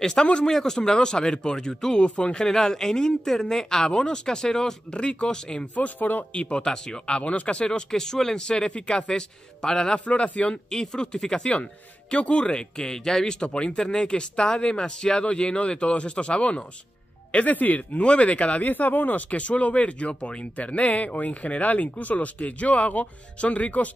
Estamos muy acostumbrados a ver por YouTube o en general en Internet abonos caseros ricos en fósforo y potasio, abonos caseros que suelen ser eficaces para la floración y fructificación. ¿Qué ocurre? Que ya he visto por Internet que está demasiado lleno de todos estos abonos. Es decir, 9 de cada 10 abonos que suelo ver yo por internet o en general incluso los que yo hago son ricos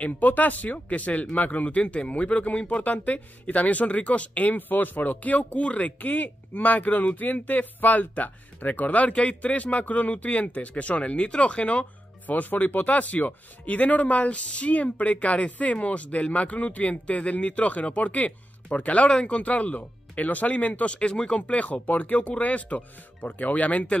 en potasio, que es el macronutriente muy pero que muy importante, y también son ricos en fósforo. ¿Qué ocurre? ¿Qué macronutriente falta? Recordar que hay tres macronutrientes que son el nitrógeno, fósforo y potasio. Y de normal siempre carecemos del macronutriente del nitrógeno. ¿Por qué? Porque a la hora de encontrarlo en los alimentos es muy complejo. ¿Por qué ocurre esto? Porque obviamente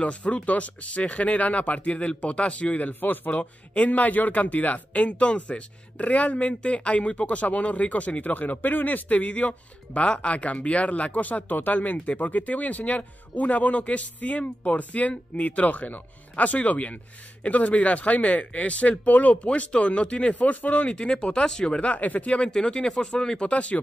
los frutos se generan a partir del potasio y del fósforo en mayor cantidad. Entonces, realmente hay muy pocos abonos ricos en nitrógeno. Pero en este vídeo va a cambiar la cosa totalmente. Porque te voy a enseñar un abono que es 100% nitrógeno. Has oído bien. Entonces me dirás, Jaime, es el polo opuesto, no tiene fósforo ni tiene potasio, ¿verdad? Efectivamente, no tiene fósforo ni potasio,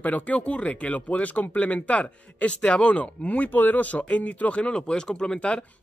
pero ¿qué ocurre? Que lo puedes complementar, este abono muy poderoso en nitrógeno, lo puedes complementar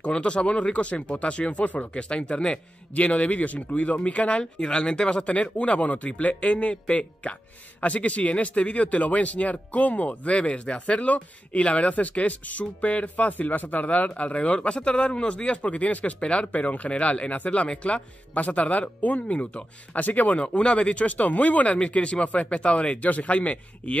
con otros abonos ricos en potasio y en fósforo, que está internet lleno de vídeos, incluido mi canal, y realmente vas a tener un abono triple NPK. Así que sí, en este vídeo te lo voy a enseñar cómo debes de hacerlo, y la verdad es que es súper fácil, vas a tardar alrededor, vas a tardar unos días porque tienes que esperar pero en general en hacer la mezcla vas a tardar un minuto. Así que bueno, una vez dicho esto, muy buenas mis queridísimos espectadores, yo soy Jaime y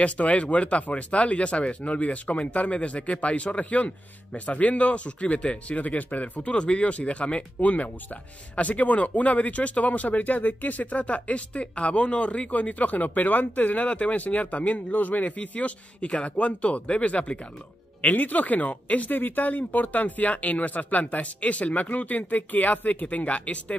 esto es Huerta Forestal y ya sabes, no olvides comentarme desde qué país o región me estás viendo, suscríbete si no te quieres perder futuros vídeos y déjame un me gusta. Así que bueno, una vez dicho esto, vamos a ver ya de qué se trata este abono rico en nitrógeno, pero antes de nada te voy a enseñar también los beneficios y cada cuánto debes de aplicarlo. El nitrógeno es de vital importancia en nuestras plantas, es el macronutriente que hace que tenga este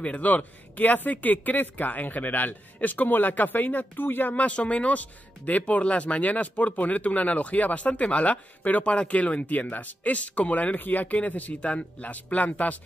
verdor, que hace que crezca en general. Es como la cafeína tuya más o menos de por las mañanas por ponerte una analogía bastante mala, pero para que lo entiendas. Es como la energía que necesitan las plantas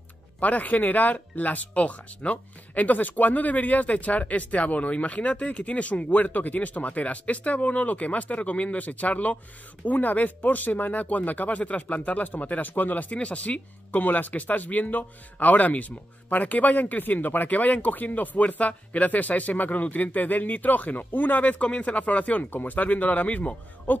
para generar las hojas, ¿no? Entonces, ¿cuándo deberías de echar este abono? Imagínate que tienes un huerto, que tienes tomateras. Este abono lo que más te recomiendo es echarlo una vez por semana cuando acabas de trasplantar las tomateras, cuando las tienes así como las que estás viendo ahora mismo, para que vayan creciendo, para que vayan cogiendo fuerza gracias a ese macronutriente del nitrógeno. Una vez comience la floración, como estás viendo ahora mismo, o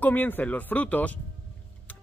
comiencen los frutos,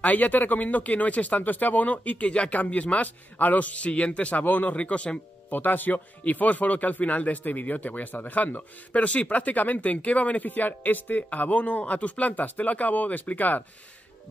ahí ya te recomiendo que no eches tanto este abono y que ya cambies más a los siguientes abonos ricos en potasio y fósforo que al final de este vídeo te voy a estar dejando. Pero sí, prácticamente, ¿en qué va a beneficiar este abono a tus plantas? Te lo acabo de explicar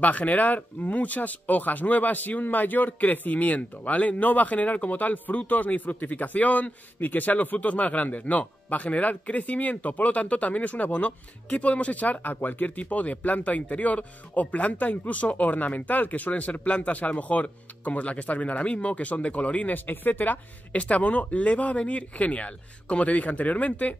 va a generar muchas hojas nuevas y un mayor crecimiento, ¿vale? No va a generar como tal frutos ni fructificación, ni que sean los frutos más grandes, no, va a generar crecimiento, por lo tanto también es un abono que podemos echar a cualquier tipo de planta interior o planta incluso ornamental, que suelen ser plantas a lo mejor como es la que estás viendo ahora mismo, que son de colorines, etcétera, este abono le va a venir genial. Como te dije anteriormente,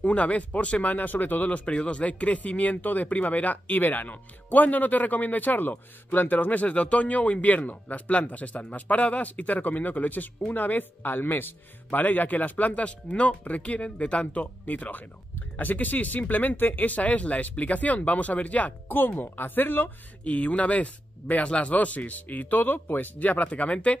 una vez por semana, sobre todo en los periodos de crecimiento de primavera y verano. ¿Cuándo no te recomiendo echarlo? Durante los meses de otoño o invierno. Las plantas están más paradas y te recomiendo que lo eches una vez al mes, ¿vale? Ya que las plantas no requieren de tanto nitrógeno. Así que sí, simplemente esa es la explicación. Vamos a ver ya cómo hacerlo y una vez veas las dosis y todo, pues ya prácticamente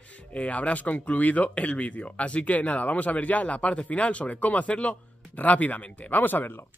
eh, habrás concluido el vídeo. Así que nada, vamos a ver ya la parte final sobre cómo hacerlo rápidamente. Vamos a verlo.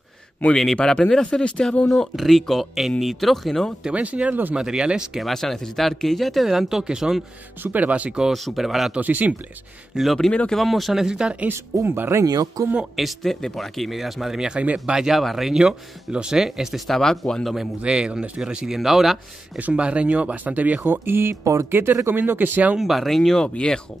Muy bien, y para aprender a hacer este abono rico en nitrógeno, te voy a enseñar los materiales que vas a necesitar, que ya te adelanto que son súper básicos, súper baratos y simples. Lo primero que vamos a necesitar es un barreño como este de por aquí. Me dirás, madre mía, Jaime, vaya barreño, lo sé, este estaba cuando me mudé donde estoy residiendo ahora. Es un barreño bastante viejo y ¿por qué te recomiendo que sea un barreño viejo?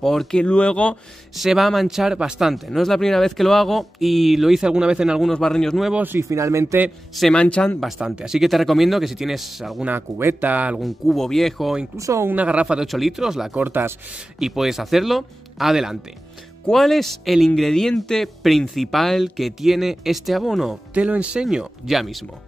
Porque luego se va a manchar bastante. No es la primera vez que lo hago y lo hice alguna vez en algunos barreños nuevos y finalmente se manchan bastante. Así que te recomiendo que si tienes alguna cubeta, algún cubo viejo, incluso una garrafa de 8 litros, la cortas y puedes hacerlo, adelante. ¿Cuál es el ingrediente principal que tiene este abono? Te lo enseño ya mismo.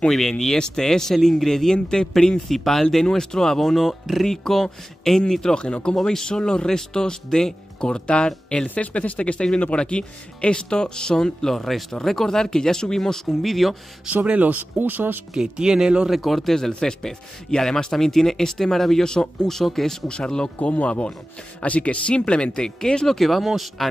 Muy bien, y este es el ingrediente principal de nuestro abono rico en nitrógeno. Como veis son los restos de cortar el césped este que estáis viendo por aquí. Estos son los restos. Recordar que ya subimos un vídeo sobre los usos que tiene los recortes del césped. Y además también tiene este maravilloso uso que es usarlo como abono. Así que simplemente, ¿qué es lo que vamos a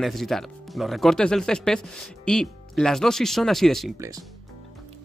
necesitar? Los recortes del césped y las dosis son así de simples.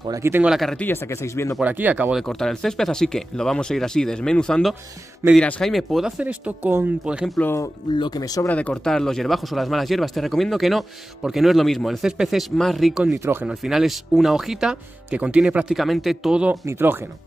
Por aquí tengo la carretilla, hasta que estáis viendo por aquí, acabo de cortar el césped, así que lo vamos a ir así desmenuzando. Me dirás, Jaime, ¿puedo hacer esto con, por ejemplo, lo que me sobra de cortar los hierbajos o las malas hierbas? Te recomiendo que no, porque no es lo mismo. El césped es más rico en nitrógeno, al final es una hojita que contiene prácticamente todo nitrógeno.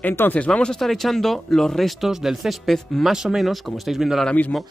Entonces, vamos a estar echando los restos del césped, más o menos, como estáis viendo ahora mismo,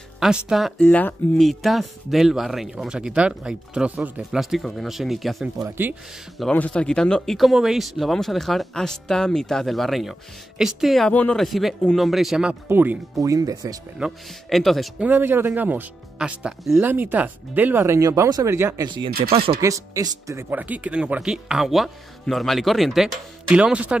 hasta la mitad del barreño. Vamos a quitar, hay trozos de plástico que no sé ni qué hacen por aquí, lo vamos a estar quitando y como veis lo vamos a dejar hasta mitad del barreño. Este abono recibe un nombre que se llama purín, purín de césped, ¿no? Entonces, una vez ya lo tengamos hasta la mitad del barreño, vamos a ver ya el siguiente paso, que es este de por aquí, que tengo por aquí, agua normal y corriente, y lo vamos a estar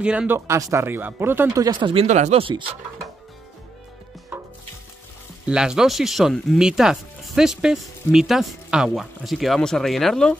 llenando hasta arriba. Por lo tanto, ya estás viendo las dosis. Las dosis son mitad césped, mitad agua. Así que vamos a rellenarlo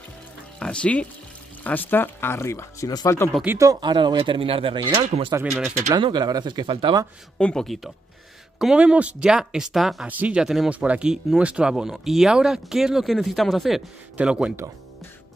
así hasta arriba. Si nos falta un poquito, ahora lo voy a terminar de rellenar, como estás viendo en este plano, que la verdad es que faltaba un poquito. Como vemos, ya está así, ya tenemos por aquí nuestro abono. ¿Y ahora qué es lo que necesitamos hacer? Te lo cuento.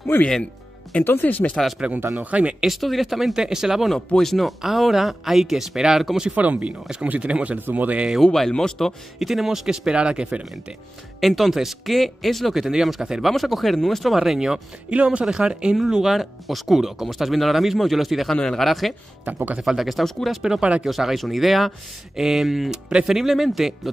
Muy bien, entonces me estarás preguntando, Jaime, ¿esto directamente es el abono? Pues no, ahora hay que esperar como si fuera un vino. Es como si tenemos el zumo de uva, el mosto, y tenemos que esperar a que fermente. Entonces, ¿qué es lo que tendríamos que hacer? Vamos a coger nuestro barreño y lo vamos a dejar en un lugar oscuro. Como estás viendo ahora mismo, yo lo estoy dejando en el garaje. Tampoco hace falta que esté a oscuras, pero para que os hagáis una idea, em, preferiblemente lo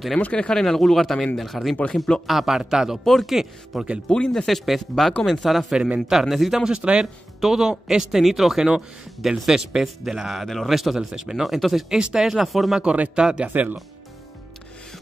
tenemos que dejar en algún lugar también del jardín, por ejemplo, apartado. ¿Por qué? Porque el pudding de césped va a comenzar a fermentar. Necesitamos extraer todo este nitrógeno del césped, de, de los restos del césped, ¿no? Entonces, esta es la forma correcta de hacerlo.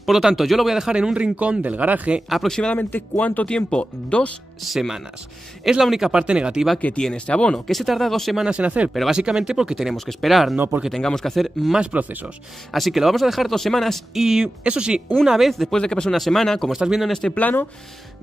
Por lo tanto, yo lo voy a dejar en un rincón del garaje aproximadamente cuánto tiempo? Dos semanas. Es la única parte negativa que tiene este abono, que se tarda dos semanas en hacer, pero básicamente porque tenemos que esperar, no porque tengamos que hacer más procesos. Así que lo vamos a dejar dos semanas y, eso sí, una vez después de que pase una semana, como estás viendo en este plano,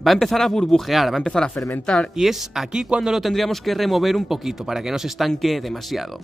va a empezar a burbujear, va a empezar a fermentar y es aquí cuando lo tendríamos que remover un poquito para que no se estanque demasiado.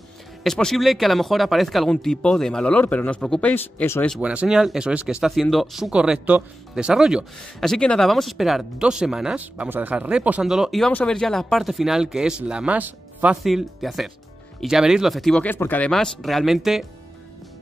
Es posible que a lo mejor aparezca algún tipo de mal olor, pero no os preocupéis, eso es buena señal, eso es que está haciendo su correcto desarrollo. Así que nada, vamos a esperar dos semanas, vamos a dejar reposándolo y vamos a ver ya la parte final que es la más fácil de hacer. Y ya veréis lo efectivo que es, porque además realmente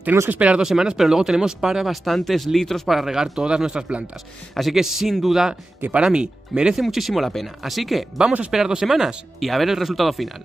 tenemos que esperar dos semanas, pero luego tenemos para bastantes litros para regar todas nuestras plantas. Así que sin duda que para mí merece muchísimo la pena. Así que vamos a esperar dos semanas y a ver el resultado final.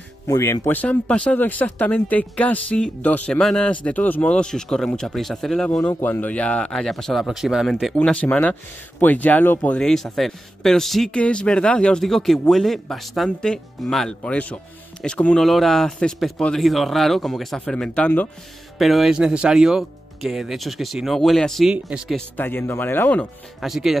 Muy bien, pues han pasado exactamente casi dos semanas. De todos modos, si os corre mucha prisa hacer el abono, cuando ya haya pasado aproximadamente una semana, pues ya lo podríais hacer. Pero sí que es verdad, ya os digo que huele bastante mal, por eso. Es como un olor a césped podrido raro, como que está fermentando, pero es necesario que de hecho es que si no huele así es que está yendo mal el abono. Así que ya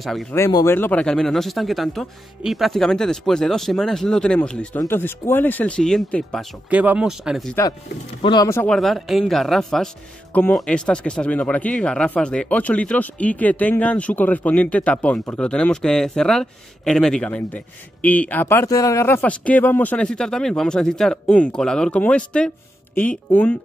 sabéis, removerlo para que al menos no se estanque tanto y prácticamente después de dos semanas lo tenemos listo. Entonces, ¿cuál es el siguiente paso? ¿Qué vamos a necesitar? Pues lo vamos a guardar en garrafas como estas que estás viendo por aquí, garrafas de 8 litros y que tengan su correspondiente tapón, porque lo tenemos que cerrar herméticamente. Y aparte de las garrafas, ¿qué vamos a necesitar también? Vamos a necesitar un colador como este, y un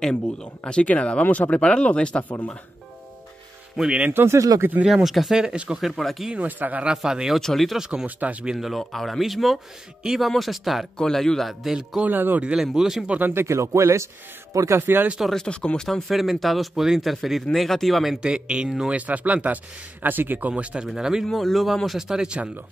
embudo. Así que nada, vamos a prepararlo de esta forma. Muy bien, entonces lo que tendríamos que hacer es coger por aquí nuestra garrafa de 8 litros, como estás viéndolo ahora mismo, y vamos a estar con la ayuda del colador y del embudo. Es importante que lo cueles, porque al final estos restos, como están fermentados, pueden interferir negativamente en nuestras plantas. Así que, como estás viendo ahora mismo, lo vamos a estar echando.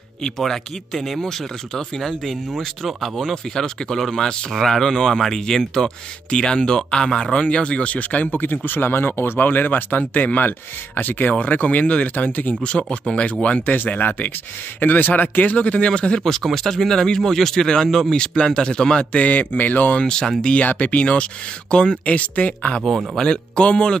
Y por aquí tenemos el resultado final de nuestro abono. Fijaros qué color más raro, ¿no? Amarillento, tirando a marrón. Ya os digo, si os cae un poquito incluso la mano, os va a oler bastante mal. Así que os recomiendo directamente que incluso os pongáis guantes de látex. Entonces, ahora, ¿qué es lo que tendríamos que hacer? Pues como estás viendo ahora mismo, yo estoy regando mis plantas de tomate, melón, sandía, pepinos con este abono, ¿vale? ¿Cómo lo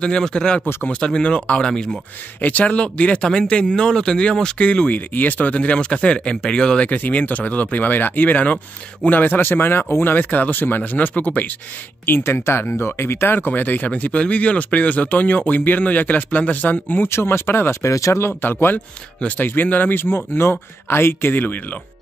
tendríamos que regar? Pues como estás viéndolo ahora mismo. Echarlo directamente no lo tendríamos que diluir. Y esto lo tendríamos que hacer en periodo de crecimiento, sobre todo primavera y verano, una vez a la semana o una vez cada dos semanas. No os preocupéis. Intentando evitar, como ya te dije al principio del vídeo, los periodos de otoño o invierno, ya que las plantas están mucho más paradas, pero echarlo tal cual lo estáis viendo ahora mismo, no hay que diluirlo.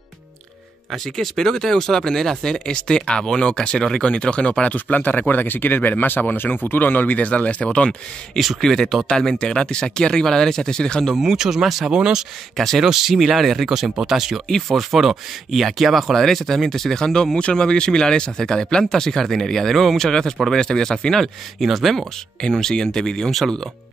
Así que espero que te haya gustado aprender a hacer este abono casero rico en nitrógeno para tus plantas. Recuerda que si quieres ver más abonos en un futuro, no olvides darle a este botón y suscríbete totalmente gratis. Aquí arriba a la derecha te estoy dejando muchos más abonos caseros similares, ricos en potasio y fósforo. Y aquí abajo a la derecha también te estoy dejando muchos más vídeos similares acerca de plantas y jardinería. De nuevo, muchas gracias por ver este vídeo hasta el final y nos vemos en un siguiente vídeo. Un saludo.